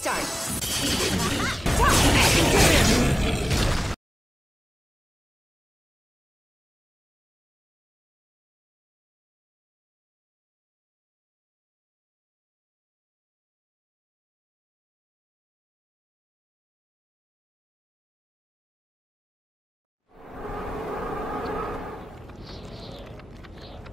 Start.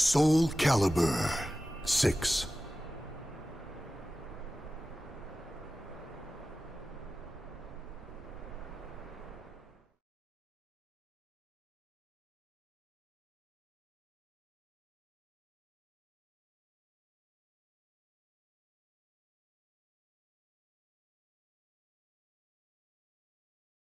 Soul Calibur 6.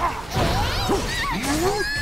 Oh!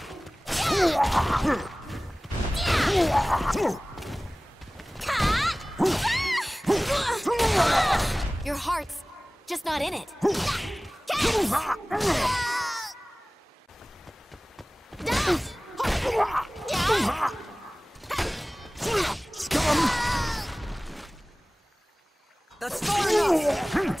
That's enough!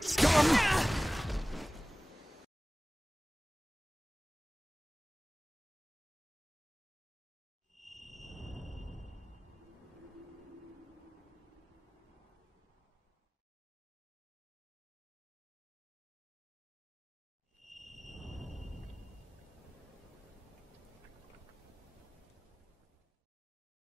Scum!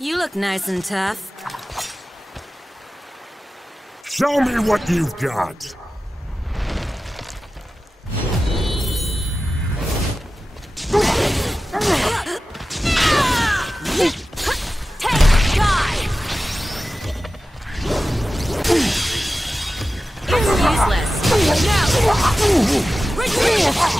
You look nice and tough. Show me what you've got.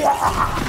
Die!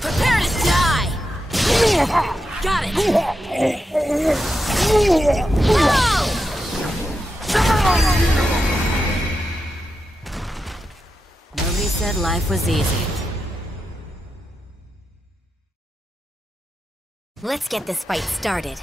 Prepare to die! Got it. No! Nobody said life was easy. Let's get this fight started.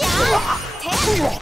Yeah!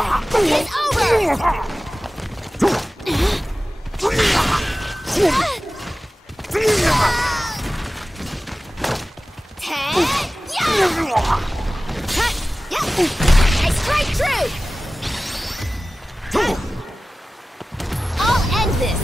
Is over! I strike true! I'll end this!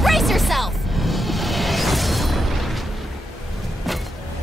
Brace yourself!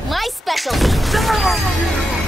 My specialty!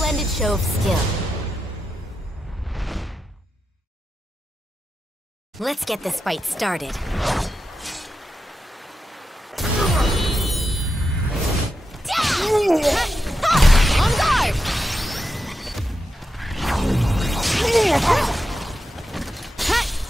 Splendid show of skill. Let's get this fight started. On guard!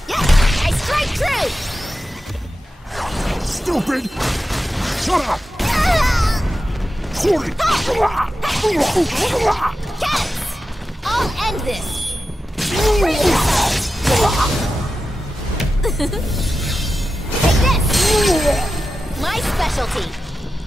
Yeah, I strike true! Stupid! Shut up! Sorry! Yes! I'll end this! Take this! My specialty!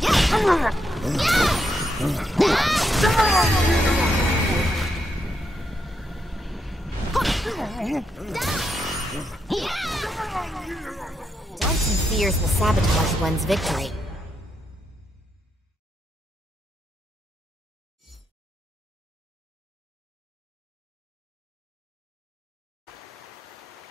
Yeah! Doubts and fears will sabotage one's victory.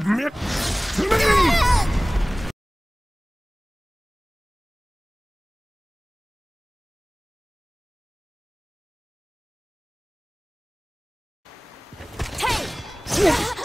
submit to me! Yeah!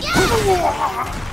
Yeah!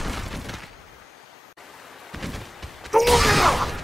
Oh,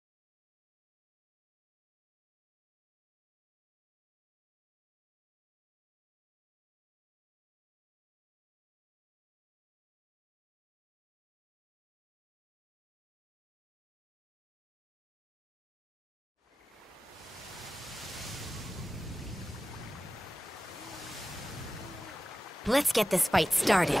Let's get this fight started.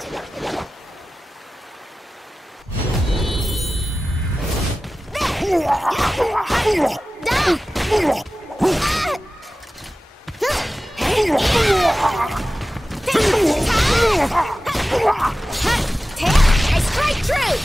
I strike true!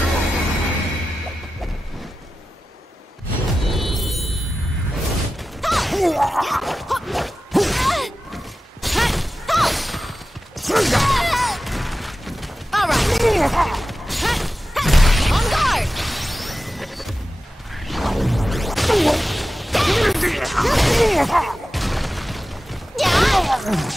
Fear!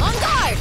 On guard!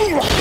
It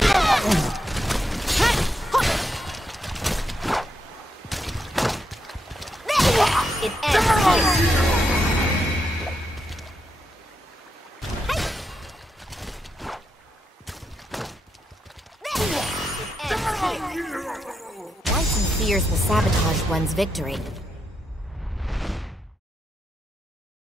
one's victory.